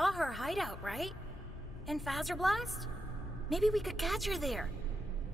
saw her hideout, right? And Fazer Blast? Maybe we could catch her there.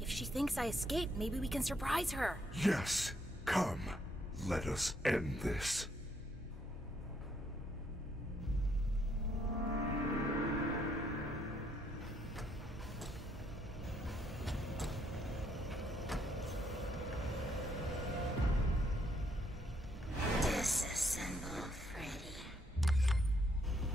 If she thinks I escaped, maybe we can surprise her. Yes, come. Let us end this.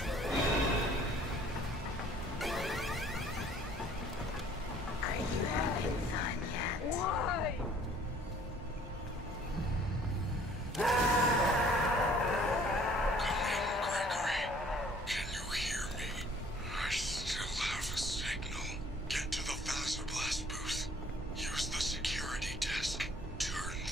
Let's go.